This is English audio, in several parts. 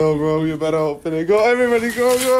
Go, bro. You better open it. Go, everybody. Go, go.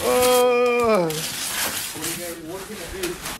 Oh.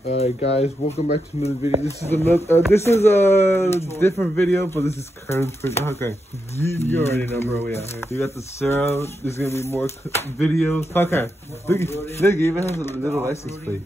Alright guys, welcome back to another video. This is another, uh, this is a different video, but this is current. Okay. You already know, bro. We out here. You got the Surron, There's gonna be more c- videos. Okay. Look, look, it even has a little license plate.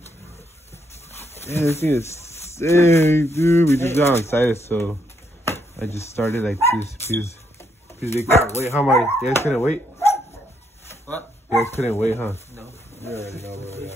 Yeah, this thing is sick, dude. We just got excited, so I just started like this because because they couldn't wait. How many? You guys couldn't wait. What? You guys couldn't wait, huh? No. You already know, bro.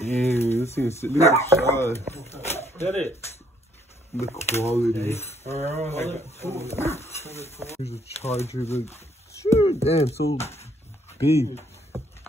Yeah, this thing is sick. Look at the shot. Get it. The quality. Like, Here's a charger. Look. Shoot, damn, so big. now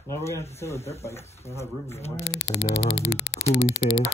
we're gonna have to sell the dirt bikes. We don't have room anymore. And now the cooling fan.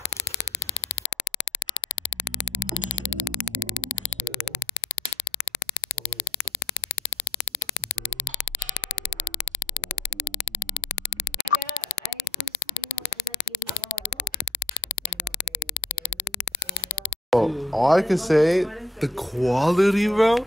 Oh, all I can say, the quality, bro,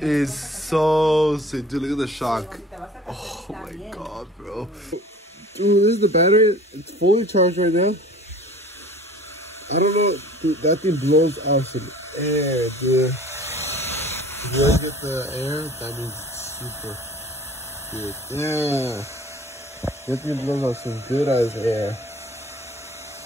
is so sick. Dude, look at the shock. Oh my god, bro. Dude, this is the battery. It's fully charged right now. I don't know. Dude, that thing blows out some air, eh, dude. If you get the air, that means super good. Yeah. That thing blows out some good ass air.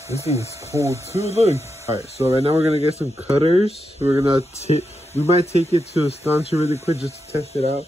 This thing is cold too, look. Alright, so right now we're gonna get some cutters. We're gonna take, we might take it to a stauncher really quick just to test it out.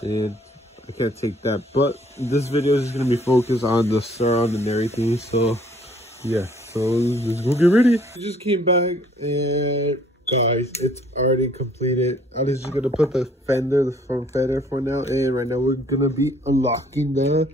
And I can't take that, but this video is gonna be focused on the Surron and everything. So yeah, so let's go get ready. We just came back and guys, it's already completed. I'm just gonna put the fender, the front fender for now. And right now we're gonna be unlocking the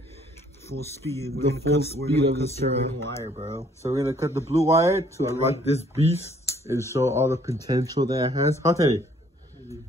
Full speed. The full speed of the Surron. wire, bro. So we're gonna cut the blue wire to unlock this beast and show all the potential that it has. How tell you?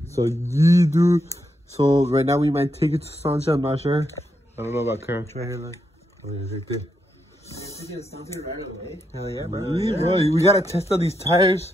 So you do. So right now we might take it to Sancha. I'm not sure. I don't know about current. Right here, look. Oh, yeah, right there. Hell yeah, Yeah, bro, we gotta test out these tires.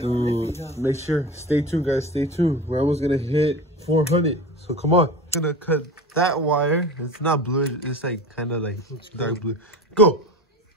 Dude, make sure. Stay tuned, guys. Stay tuned. We're almost gonna hit 400. So come on. Gonna cut that wire. It's not blue. It's like kind of like dark blue. Go.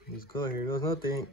Let's go. Here goes nothing.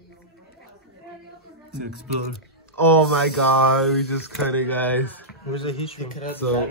to explode. Oh my god, we just cut it, guys. Where's the heat shrink? So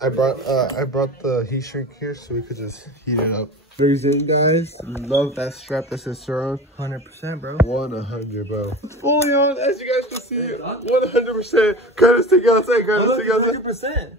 I brought uh I brought the heat shrink here so we could just heat it up. Brings in, guys. Love that strap that says Surron. 100%, bro. 100, bro. It's fully on, as you guys can see. 100%. Curtis, take it outside. Curtis, take it outside. 100%.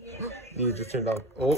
You just turned on. Oh.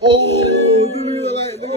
Oh, look at the light. Look at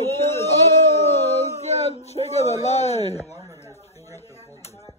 Oh, God, trigger the light.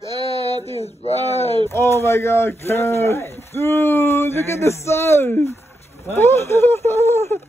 That is right. Oh my God, Curtis. Dude, look at the sun.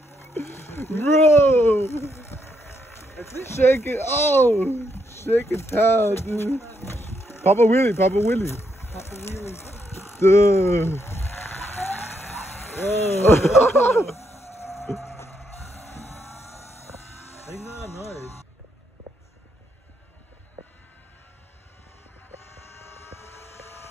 Bro. Shake it. Oh, shake it down, dude. Papa Willie, Papa Willie. Papa Wheelie. Dude. Oh. Whoa. Make that noise.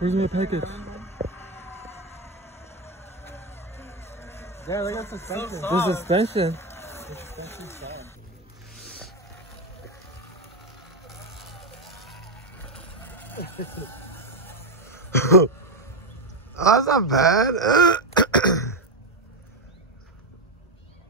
Here's my package. Yeah, look at the suspension. The suspension. That's not bad.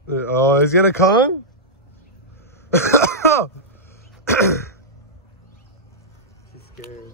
oh, he's gonna come? She's scared.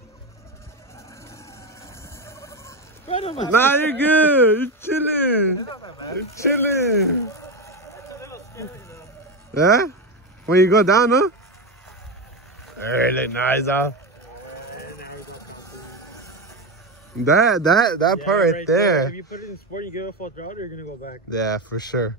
nah, you're good. You're chilling. You're chilling. Yeah? When you go down, huh? Hey, look nice, huh? That that that part right, there. If you put it in sport, you give it a full throttle, you're gonna go back. Yeah, for sure.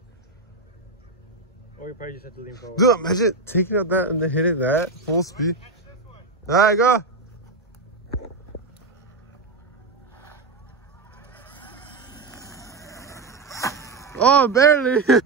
Or you probably just have to lean forward. Dude, imagine taking out that and then hitting that full speed. All right, go. Oh, barely.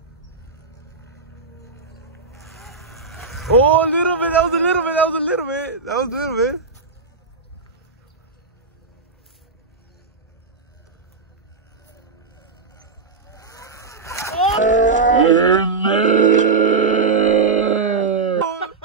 Oh, a little bit. That was a little bit. That was a little bit. That was a little bit.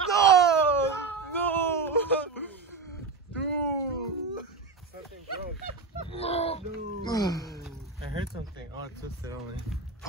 No! No! Dude! I heard something. Oh, it twisted only.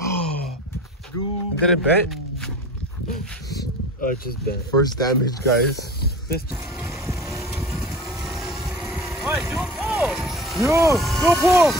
Oh, dude. Did it bent? Oh, it just bent. First damage, guys. This. Alright, do a pull! Yo, go pull!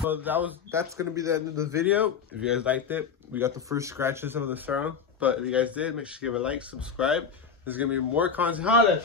So that was that's gonna be the end of the video. If you guys liked it, we got the first scratches of the Surron. But if you guys did, make sure you give a like, subscribe. There's gonna be more content. Huh?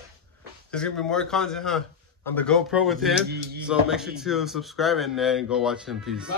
There's gonna be more content, huh? on the GoPro with him. So make sure to subscribe and then go watch him, Peace.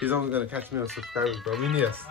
He's only gonna catch me on subscribers, bro. We need us.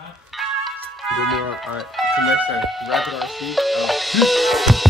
Good more. All right, till next time. Rapid RC. Peace.